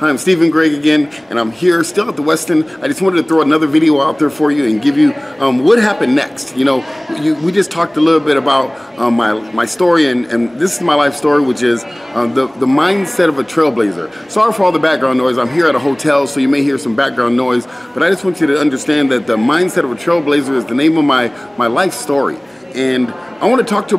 Hi, I'm Stephen Gregg again, and I'm here still at the Westin. I just wanted to throw another video out there for you and give you um, what happened next. You know, you, we just talked a little bit about um, my my story, and, and this is my life story, which is um, the the mindset of a trailblazer. Sorry for all the background noise. I'm here at a hotel, so you may hear some background noise, but I just want you to understand that the mindset of a trailblazer is the name of my my life story. And I want to talk to you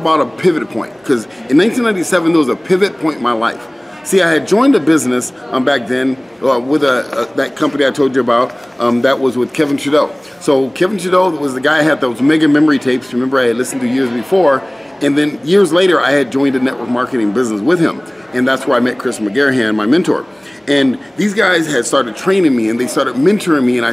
about a pivot point because in 1997 there was a pivot point in my life. See, I had joined a business um, back then uh, with a, that company I told you about. Um, that was with Kevin Trudeau. So Kevin Trudeau was the guy I had those mega memory tapes. Remember, I had listened to years before, and then years later, I had joined a network marketing business with him, and that's where I met Chris McGarrahan, my mentor. And these guys had started training me and they started mentoring me and I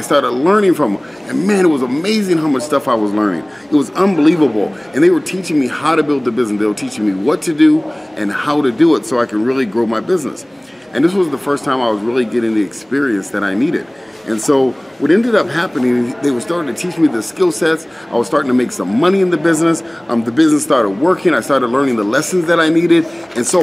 started learning from them. And man, it was amazing how much stuff I was learning. It was unbelievable. And they were teaching me how to build the business. They were teaching me what to do and how to do it so I can really grow my business. And this was the first time I was really getting the experience that I needed. And so what ended up happening, they were starting to teach me the skill sets. I was starting to make some money in the business. Um, the business started working. I started learning the lessons that I needed. And so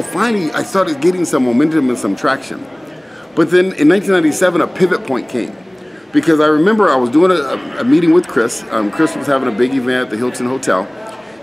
finally, I started getting some momentum and some traction. But then in 1997, a pivot point came. Because I remember I was doing a, a meeting with Chris. Um, Chris was having a big event at the Hilton Hotel.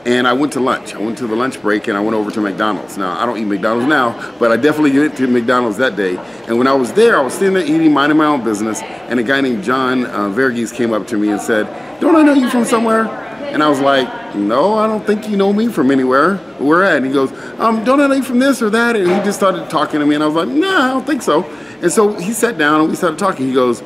And I went to lunch. I went to the lunch break and I went over to McDonald's. Now, I don't eat McDonald's now, but I definitely went to McDonald's that day. And when I was there, I was sitting there eating, minding my own business. And a guy named John uh, Verghese came up to me and said, Don't I know you from somewhere? And I was like, no, I don't think you know me from anywhere. Where at? And he goes, um, don't I know you from this or that? And he just started talking to me, and I was like, nah, I don't think so. And so he sat down and we started talking. He goes,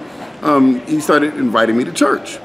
um, he started inviting me to church.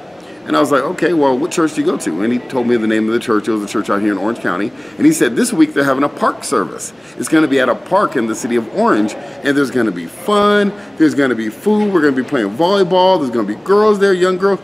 And I was like, okay, well, what church do you go to? And he told me the name of the church. It was a church out here in Orange County. And he said, this week they're having a park service. It's going to be at a park in the city of Orange. And there's going to be fun. There's going to be food. We're going to be playing volleyball. There's going to be girls there, young girls.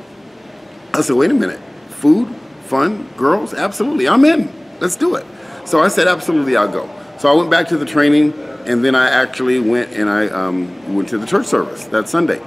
I said, wait a minute. Food, fun, girls? Absolutely. I'm in. Let's do it. So I said, absolutely, I'll go. So I went back to the training and then I actually went and I um, went to the church service that Sunday.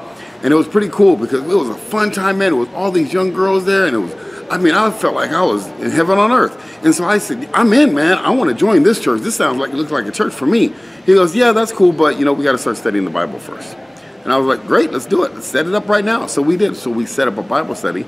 And it was pretty cool because it was a fun time, man. It was all these young girls there, and it was, I mean, I felt like I was in heaven on earth. And so I said, I'm in, man. I want to join this church. This sounds like it looks like a church for me. He goes, Yeah, that's cool, but you know, we got to start studying the Bible first. And I was like, Great, let's do it. Let's set it up right now. So we did. So we set up a Bible study.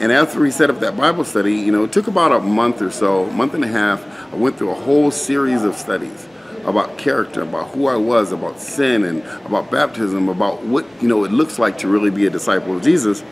And after we set up that Bible study, you know, it took about a month or so, month and a half. I went through a whole series of studies about character, about who I was, about sin, and about baptism, about what you know it looks like to really be a disciple of Jesus.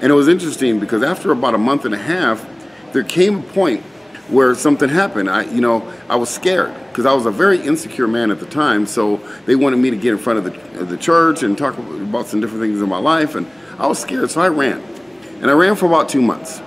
And it was interesting because after about a month and a half, there came a point where something happened. I, you know, I was scared because I was a very insecure man at the time. So they wanted me to get in front of the, the church and talk about some different things in my life, and I was scared. So I ran, and I ran for about two months.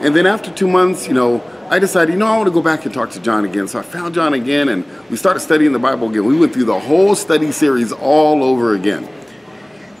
And then after two months, you know, I decided, you know, I want to go back and talk to John again. So I found John again and we started studying the Bible again. We went through the whole study series all over again.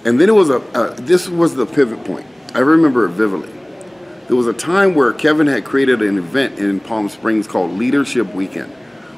And then it was a, this was the pivot point. I remember it vividly. There was a time where Kevin had created an event in Palm Springs called Leadership Weekend,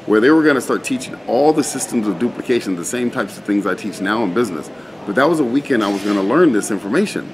where they were going to start teaching all the systems of duplication, the same types of things I teach now in business. But that was a weekend I was going to learn this information.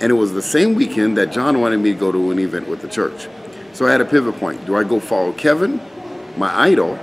And it was the same weekend that John wanted me to go to an event with the church. So I had a pivot point. Do I go follow Kevin, my idol,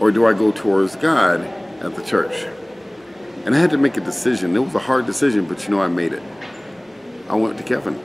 or do I go towards God at the church? And I had to make a decision. It was a hard decision, but you know, I made it. I went to Kevin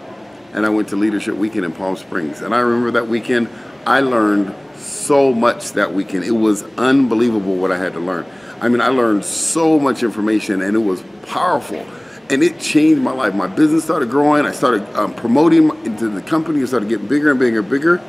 and I went to Leadership Weekend in Palm Springs. And I remember that weekend, I learned so much that weekend. It was unbelievable what I had to learn. I mean, I learned so much information and it was powerful and it changed my life. My business started growing. I started um, promoting into the company. It started getting bigger and bigger and bigger.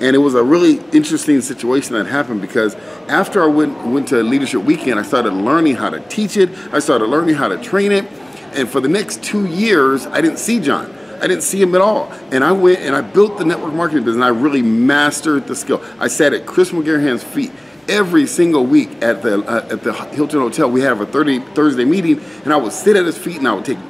And it was a really interesting situation that happened because after I went went to Leadership Weekend, I started learning how to teach it. I started learning how to train it. And for the next two years, I didn't see John. I didn't see him at all. And I went and I built the network marketing business. I really mastered the skill. I sat at Chris McGarrahan's feet every single week at the uh, at the Hilton Hotel. We have a 30, Thursday meeting, and I would sit at his feet and I would take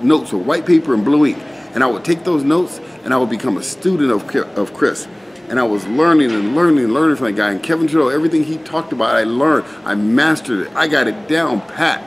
notes with white paper and blue ink, and I would take those notes and I would become a student of of Chris. And I was learning and learning and learning from that guy. And Kevin Trudeau, everything he talked about, I learned. I mastered it. I got it down pat.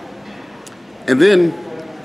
And then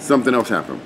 something else happened.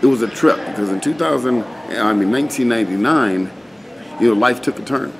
It was a trip because in 2000, I mean 1999, you know, life took a turn.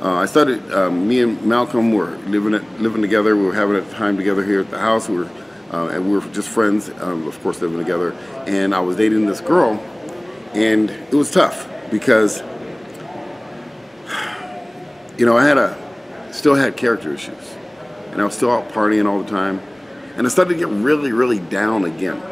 Uh, I started. Um, me and Malcolm were living it, living together. We were having a time together here at the house. We were uh, and we were just friends, um, of course, living together. And I was dating this girl, and it was tough because, you know, I had a, still had character issues, and I was still out partying all the time, and I started to get really, really down again.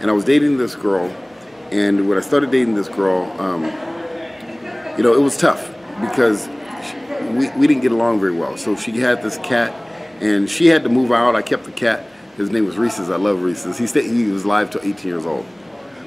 And I was dating this girl, and when I started dating this girl, um, you know, it was tough because we, we didn't get along very well. So she had this cat, and she had to move out. I kept the cat. His name was Reese's. I love Reese's. He stayed. He was alive till 18 years old.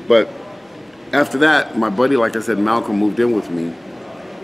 But after that, my buddy, like I said, Malcolm, moved in with me,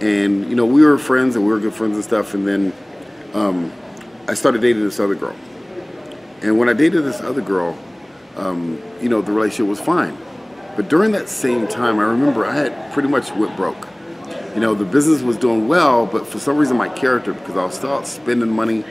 and you know we were friends and we were good friends and stuff. And then um, I started dating this other girl. And when I dated this other girl, um, you know the relationship was fine. But during that same time, I remember I had pretty much went broke you know, the business was doing well, but for some reason my character, because I was out spending money,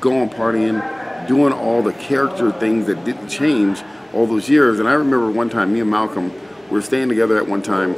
going partying, doing all the character things that didn't change all those years. And I remember one time, me and Malcolm we were staying together at one time,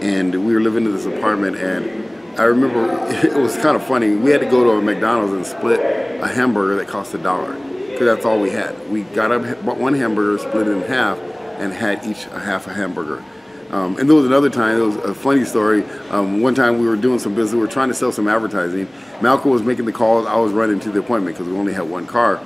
and we were living in this apartment, and I remember it was kind of funny. We had to go to a McDonald's and split a hamburger that cost a dollar, because that's all we had. We got up, bought one hamburger, split it in half, and had each a half a hamburger. Um, and there was another time, it was a funny story. Um, one time we were doing some business, we were trying to sell some advertising. Malcolm was making the calls, I was running to the appointment because we only had one car.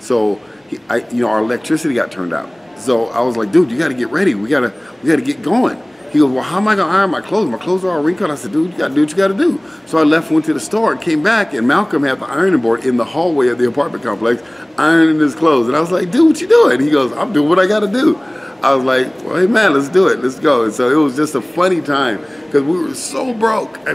So, he, I, you know, our electricity got turned out. So I was like, dude, you got to get ready. We got to, we got to get going. He goes, well, how am I to iron my clothes? My clothes are all wrinkled. I said, dude, you got to do what you got to do. So I left, went to the store, came back, and Malcolm had the ironing board in the hallway of the apartment complex, ironing his clothes. And I was like, dude, what you doing? He goes, I'm doing what I got to do. I was like, well, hey man, let's do it, let's go. And so it was just a funny time because we were so broke. I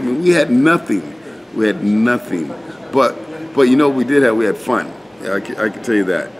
mean, we had nothing. We had nothing. But but you know we did have we had fun. I can, I can tell you that.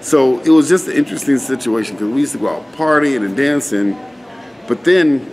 So it was just an interesting situation because we used to go out partying and dancing, but then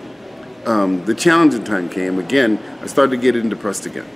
um, the challenging time came again. I started to get getting depressed again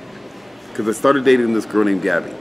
because I started dating this girl named Gabby,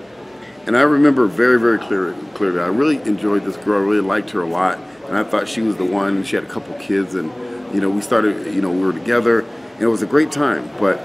and I remember very very clearly. Clearly, I really enjoyed this girl. I really liked her a lot and I thought she was the one. She had a couple kids, and you know, we started. You know, we were together, and it was a great time. But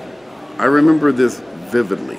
I remember this vividly.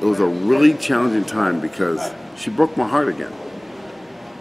It was a really challenging time because she broke my heart again.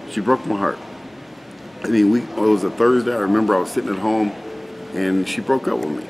She broke my heart. I mean, we. It was a Thursday. I remember I was sitting at home, and she broke up with me.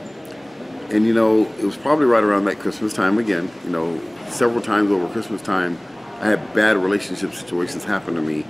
And you know, it was probably right around that Christmas time again. You know, several times over Christmas time, I had bad relationship situations happen to me,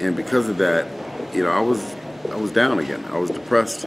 and because of that, you know, I was I was down again. I was depressed.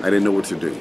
I didn't know what to do.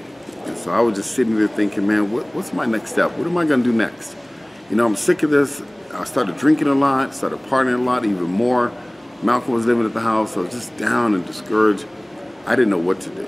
And so I was just sitting there thinking, man, what, what's my next step? What am I going to do next? You know, I'm sick of this. I started drinking a lot, started partying a lot, even more. Malcolm was living at the house. I was just down and discouraged. I didn't know what to do.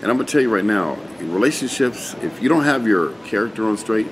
And I'm going to tell you right now, relationships, if you don't have your character on straight,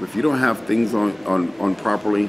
if you don't have things on, on, on properly,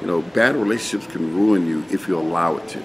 you know, bad relationships can ruin you if you allow it to.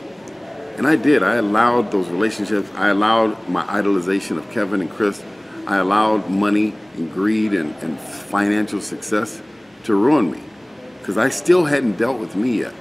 And I did. I allowed those relationships. I allowed my idolization of Kevin and Chris. I allowed money and greed and, and financial success to ruin me because I still hadn't dealt with me yet.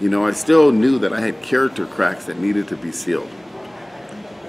You know, I still knew that I had character cracks that needed to be sealed.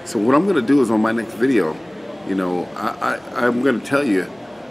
So what I'm going to do is on my next video, you know, I, I, am going to tell you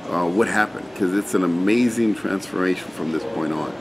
uh, what happened because it's an amazing transformation from this point on.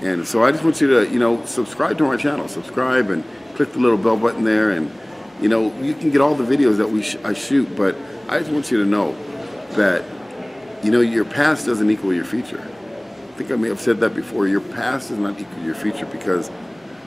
And so I just want you to, you know, subscribe to our channel, subscribe and click the little bell button there, and you know you can get all the videos that we sh I shoot. But I just want you to know that you know your past doesn't equal your future. I think I may have said that before. Your past does not equal your future because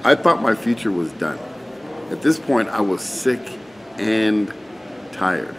I thought my future was done. At this point, I was sick and tired.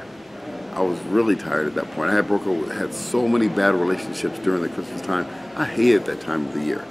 I was really tired at that point. I had broke had so many bad relationships during the Christmas time. I hated that time of the year.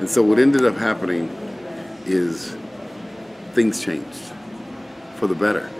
And so what ended up happening is things changed for the better.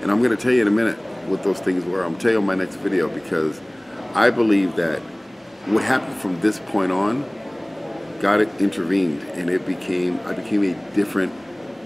And I'm going to tell you in a minute what those things were. I'm going to tell you in my next video because I believe that what happened from this point on, God it intervened and it became, I became a different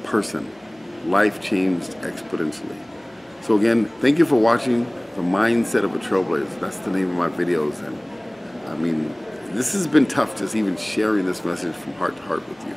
person. Life changed exponentially. So again, thank you for watching The Mindset of a Trailblazer. That's the name of my videos. And I mean, this has been tough just even sharing this message from heart to heart with you.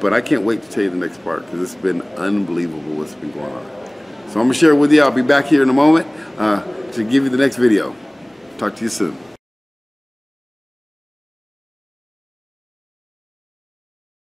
But I can't wait to tell you the next part because it's been unbelievable what's been going on. So I'm going to share it with you. I'll be back here in a moment uh, to give you the next video. Talk to you soon.